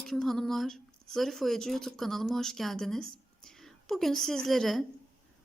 Selamünaleyküm hanımlar. Zarif Oyacı YouTube kanalıma hoş geldiniz. Bugün sizlere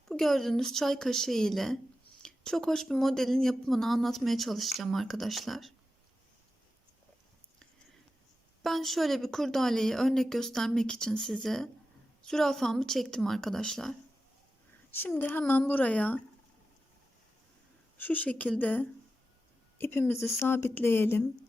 bu gördüğünüz çay kaşığı ile çok hoş bir modelin yapımını anlatmaya çalışacağım arkadaşlar. Ben şöyle bir kurdaleyi örnek göstermek için size zürafamı çektim arkadaşlar. Şimdi hemen buraya şu şekilde ipimizi sabitleyelim.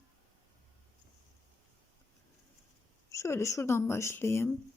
Şöyle şuradan başlayayım.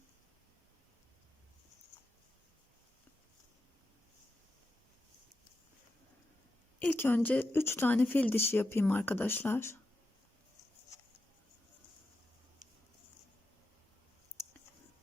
İlk önce 3 tane fil dişi yapayım arkadaşlar.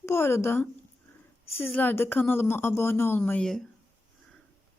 Bu arada sizler de kanalıma abone olmayı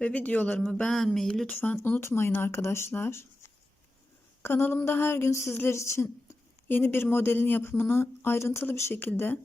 ve videolarımı beğenmeyi lütfen unutmayın arkadaşlar. Kanalımda her gün sizler için yeni bir modelin yapımını ayrıntılı bir şekilde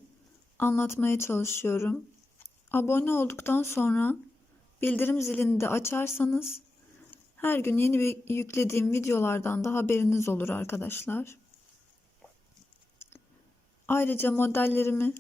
anlatmaya çalışıyorum. Abone olduktan sonra bildirim zilini de açarsanız her gün yeni bir yüklediğim videolardan da haberiniz olur arkadaşlar. Ayrıca modellerimi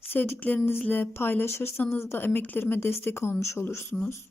sevdiklerinizle paylaşırsanız da emeklerime destek olmuş olursunuz.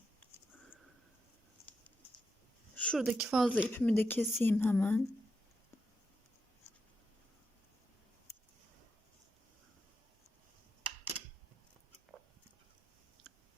Şuradaki fazla ipimi de keseyim hemen.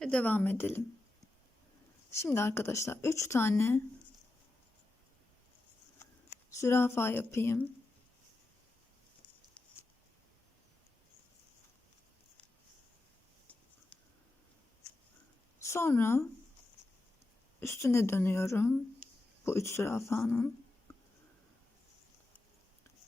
Ve devam edelim. Şimdi arkadaşlar 3 tane zürafa yapayım. Sonra üstüne dönüyorum. Bu üç zürafanın.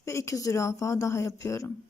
Ve iki zürafa daha yapıyorum.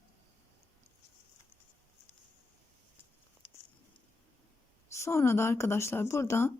Sonra da arkadaşlar burada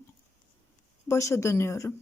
başa dönüyorum.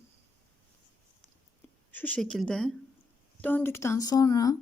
Şu şekilde döndükten sonra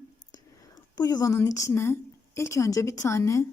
bu yuvanın içine ilk önce bir tane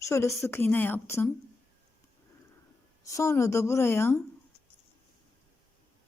şöyle sık iğne yaptım. Sonra da buraya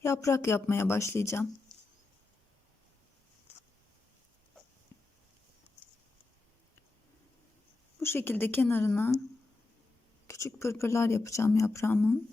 yaprak yapmaya başlayacağım. Bu şekilde kenarına küçük pırpırlar yapacağım yaprağımın.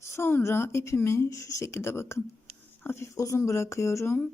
Sonra ipimi şu şekilde bakın hafif uzun bırakıyorum.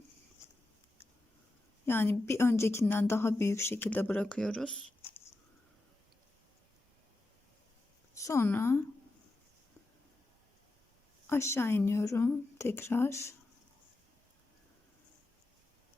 Yani bir öncekinden daha büyük şekilde bırakıyoruz. Sonra aşağı iniyorum tekrar.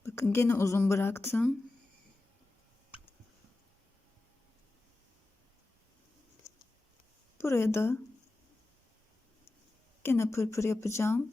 Bakın gene uzun bıraktım. Buraya da gene pırpır yapacağım.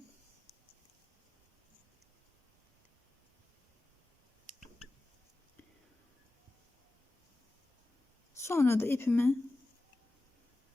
Sonra da ipimi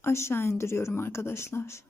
aşağı indiriyorum arkadaşlar.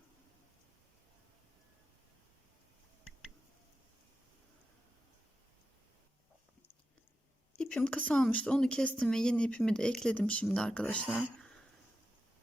İpim kısalmıştı. Onu kestim ve yeni ipimi de ekledim şimdi arkadaşlar.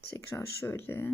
Tekrar şöyle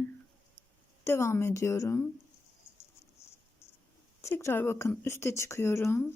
devam ediyorum. Tekrar bakın üste çıkıyorum.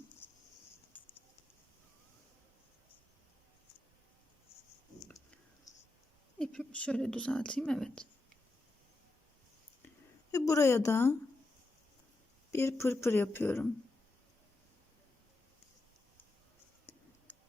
İpimi şöyle düzelteyim. Evet. Ve buraya da bir pırpır yapıyorum.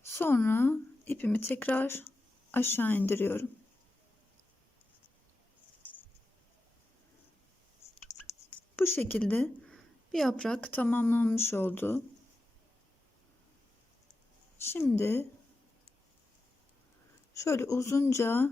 Sonra ipimi tekrar aşağı indiriyorum. Bu şekilde bir yaprak tamamlanmış oldu. Şimdi şöyle uzunca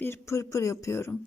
bir pırpır yapıyorum.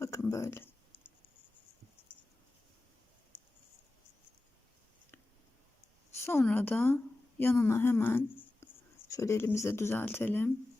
Bakın böyle. Sonra da yanına hemen şöyle elimize düzeltelim.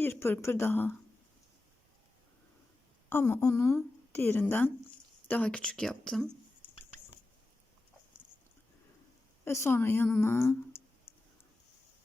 Bir pırpır daha. Ama onu diğerinden daha küçük yaptım. Ve sonra yanına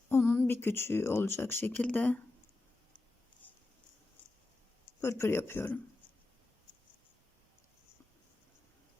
onun bir küçüğü olacak şekilde pırpır yapıyorum.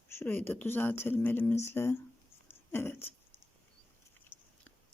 Şurayı da düzeltelim elimizle. Evet.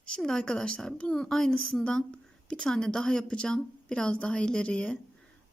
Şimdi arkadaşlar bunun aynısından bir tane daha yapacağım. Biraz daha ileriye.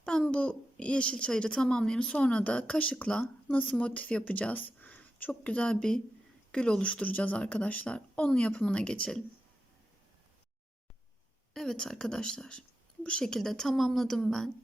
Ben bu yeşil çayırı tamamlayayım. Sonra da kaşıkla nasıl motif yapacağız? Çok güzel bir gül oluşturacağız arkadaşlar. Onun yapımına geçelim. Evet arkadaşlar. Bu şekilde tamamladım ben.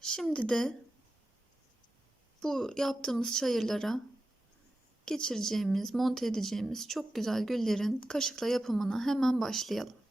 Şimdi de bu yaptığımız çayırlara geçireceğimiz, monte edeceğimiz çok güzel güllerin kaşıkla yapımına hemen başlayalım.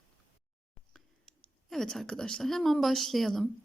Evet arkadaşlar hemen başlayalım.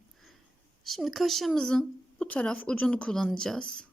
Şimdi kaşığımızın bu taraf ucunu kullanacağız.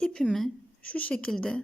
İpimi şu şekilde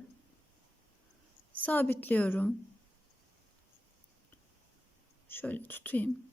sabitliyorum. Şöyle tutayım.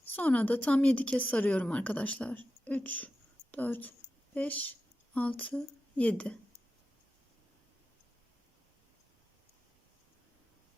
Sonra da tam 7 kez sarıyorum arkadaşlar. 3 4 5 6 7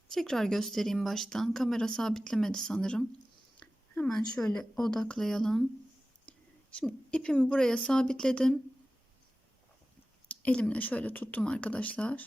Tekrar göstereyim baştan. Kamera sabitlemedi sanırım. Hemen şöyle odaklayalım. Şimdi ipimi buraya sabitledim. Elimle şöyle tuttum arkadaşlar.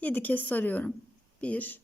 7 kez sarıyorum. 1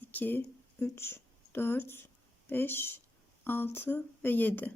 2 3 4 5 6 ve 7.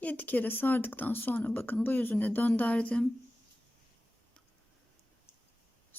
Yedi kere sardıktan sonra bakın bu yüzüne döndürdüm.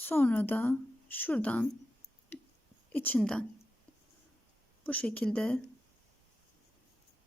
Sonra da şuradan içinden bu şekilde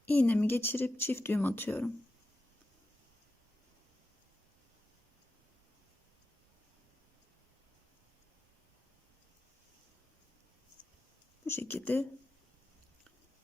iğnemi geçirip çift düğüm atıyorum. Bu şekilde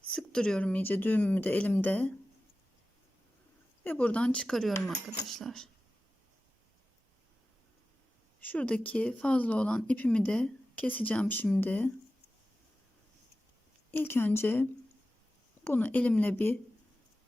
sıktırıyorum iyice düğümümü de elimde ve buradan çıkarıyorum arkadaşlar. Şuradaki fazla olan ipimi de keseceğim şimdi. İlk önce bunu elimle bir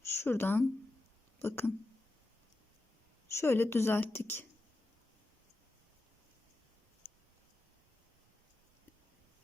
şuradan bakın şöyle düzelttik.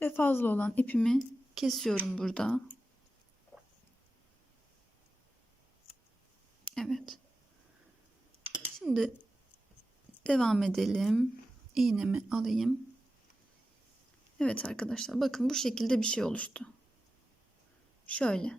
Ve fazla olan ipimi kesiyorum burada. Evet. Şimdi devam edelim. İğnemi alayım. Evet arkadaşlar bakın bu şekilde bir şey oluştu. Şöyle.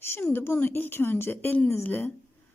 Şimdi bunu ilk önce elinizle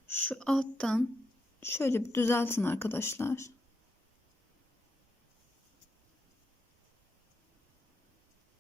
şu alttan şöyle bir düzeltin arkadaşlar.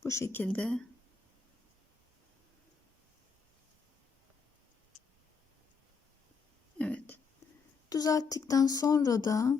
Bu şekilde. Evet. Düzelttikten sonra da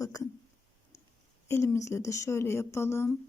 bakın elimizle de şöyle yapalım.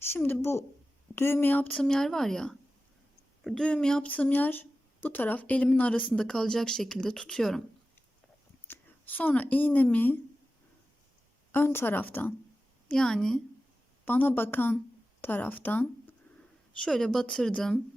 Şimdi bu düğümü yaptığım yer var ya. Bu düğümü yaptığım yer bu taraf elimin arasında kalacak şekilde tutuyorum. Sonra iğnemi ön taraftan yani bana bakan taraftan şöyle batırdım.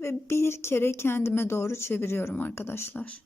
Ve bir kere kendime doğru çeviriyorum arkadaşlar.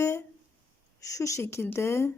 Ve şu şekilde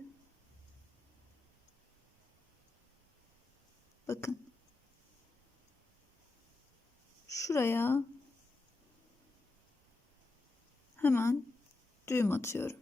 bakın şuraya hemen düğüm atıyorum.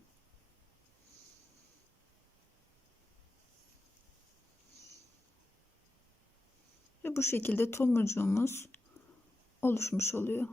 Ve bu şekilde tomurcuğumuz oluşmuş oluyor.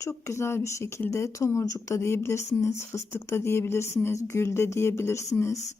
Çok güzel bir şekilde tomurcuk da diyebilirsiniz, fıstık da diyebilirsiniz, gül de diyebilirsiniz.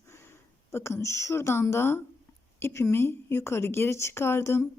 Bakın şuradan da ipimi yukarı geri çıkardım.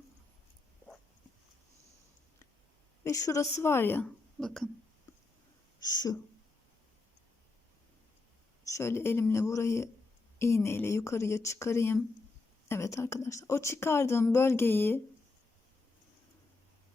Ve şurası var ya bakın şu şöyle elimle burayı iğneyle yukarıya çıkarayım. Evet arkadaşlar o çıkardığım bölgeyi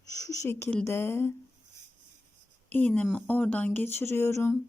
şu şekilde iğnemi oradan geçiriyorum.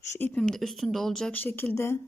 Şu ipim de üstünde olacak şekilde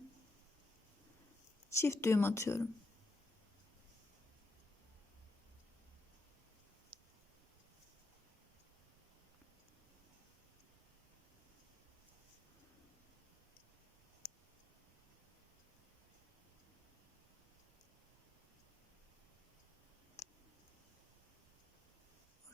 çift düğüm atıyorum.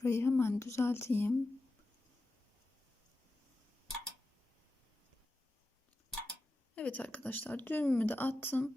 Burayı hemen düzelteyim. Evet arkadaşlar düğümümü de attım.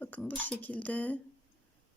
Bakın bu şekilde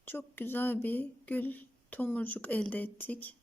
çok güzel bir gül tomurcuk elde ettik.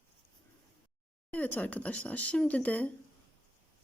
Evet arkadaşlar şimdi de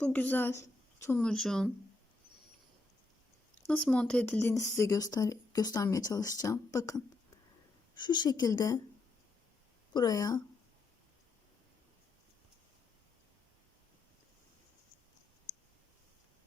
bu güzel tomurcuğun nasıl monte edildiğini size göster göstermeye çalışacağım. Bakın şu şekilde buraya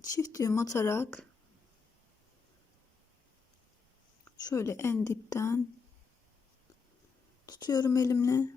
çift düğüm atarak şöyle en dipten tutuyorum elimle.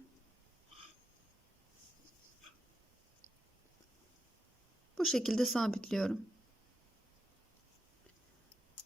Bu şekilde sabitliyorum.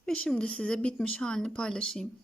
Ve şimdi size bitmiş halini paylaşayım.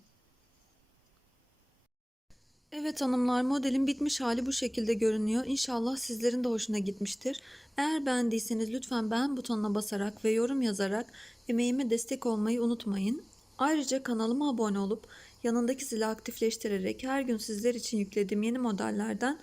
Evet hanımlar modelin bitmiş hali bu şekilde görünüyor. İnşallah sizlerin de hoşuna gitmiştir. Eğer beğendiyseniz lütfen beğen butonuna basarak ve yorum yazarak emeğime destek olmayı unutmayın. Ayrıca kanalıma abone olup yanındaki zili aktifleştirerek her gün sizler için yüklediğim yeni modellerden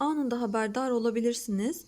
anında haberdar olabilirsiniz.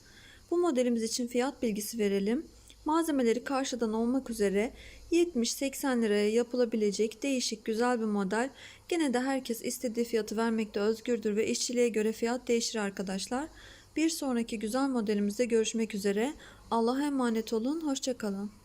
Bu modelimiz için fiyat bilgisi verelim. Malzemeleri karşıdan olmak üzere 70-80 liraya yapılabilecek değişik güzel bir model. Gene de herkes istediği fiyatı vermekte özgürdür ve işçiliğe göre fiyat değişir arkadaşlar. Bir sonraki güzel modelimizde görüşmek üzere. Allah'a emanet olun. Hoşçakalın.